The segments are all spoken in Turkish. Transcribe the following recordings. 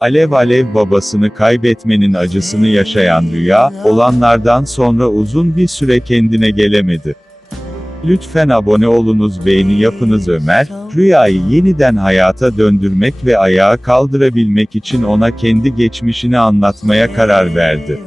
Alev alev babasını kaybetmenin acısını yaşayan Rüya, olanlardan sonra uzun bir süre kendine gelemedi. Lütfen abone olunuz beğeni yapınız Ömer, Rüya'yı yeniden hayata döndürmek ve ayağa kaldırabilmek için ona kendi geçmişini anlatmaya karar verdi.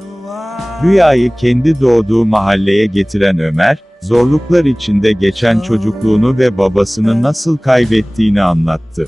Rüyayı kendi doğduğu mahalleye getiren Ömer, zorluklar içinde geçen çocukluğunu ve babasını nasıl kaybettiğini anlattı.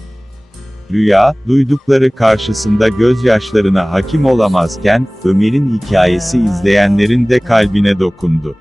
Rüya, duydukları karşısında gözyaşlarına hakim olamazken, Ömer'in hikayesi izleyenlerin de kalbine dokundu.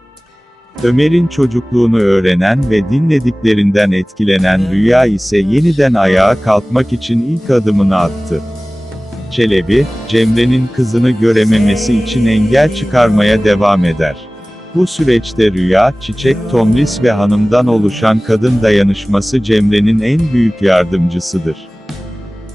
Ömer'in çocukluğunu öğrenen ve dinlediklerinden etkilenen Rüya ise yeniden ayağa kalkmak için ilk adımını attı. Çelebi, Cemre'nin kızını görememesi için engel çıkarmaya devam eder. Bu süreçte Rüya, Çiçek, Tomris ve Hanım'dan oluşan kadın dayanışması Cemre'nin en büyük yardımcısıdır.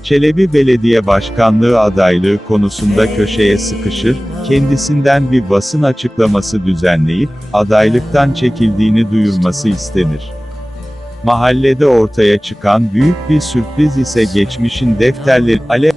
Çelebi belediye başkanlığı adaylığı konusunda köşeye sıkışır, kendisinden bir basın açıklaması düzenleyip, adaylıktan çekildiğini duyurması istenir. Mahallede ortaya çıkan büyük bir sürpriz ise geçmişin defterleri, Alev